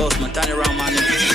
boss, man, turn around, my.